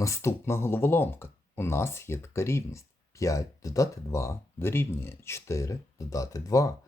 Наступна головоломка. У нас є така рівність. 5 додати 2 дорівнює 4 додати 2.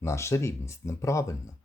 Наша рівність неправильна.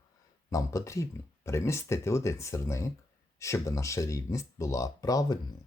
Нам потрібно перемістити один сірник, щоб наша рівність була правильною.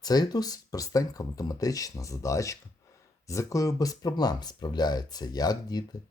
Це є досить простенька математична задачка, з якою без проблем справляються як діти,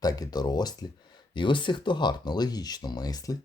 так і дорослі. І усі, хто гарно логічно мислить,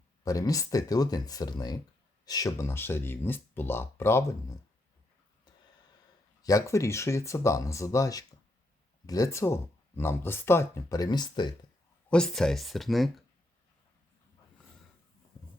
перемістити один сірник, щоб наша рівність була правильною. Як вирішується дана задачка? Для цього нам достатньо перемістити ось цей сірник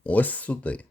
ось сюди.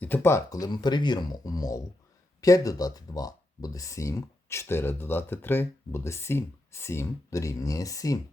І тепер, коли ми перевіримо умову, 5 додати 2 буде 7, 4 додати 3 буде 7, 7 дорівнює 7.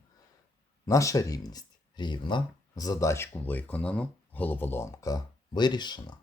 Наша рівність рівна, задачку виконано, головоломка вирішена.